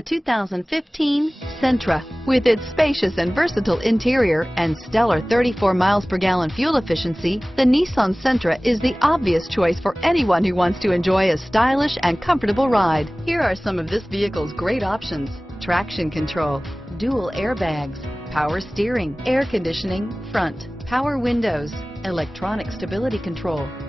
The 2015 Sentra. With its spacious and versatile interior and stellar 34 miles per gallon fuel efficiency, the Nissan Sentra is the obvious choice for anyone who wants to enjoy a stylish and comfortable ride. Here are some of this vehicle's great options. Traction control, dual airbags, power steering, air conditioning, front, power windows, electronic stability control,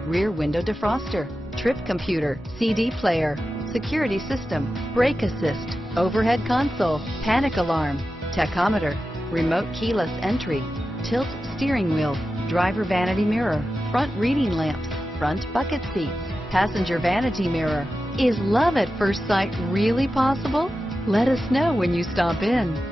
rear window defroster, trip computer, CD player, security system, brake assist, overhead console, panic alarm, tachometer, remote keyless entry, tilt steering wheel, driver vanity mirror, front reading lamps, front bucket seats, passenger vanity mirror. Is love at first sight really possible? Let us know when you stop in.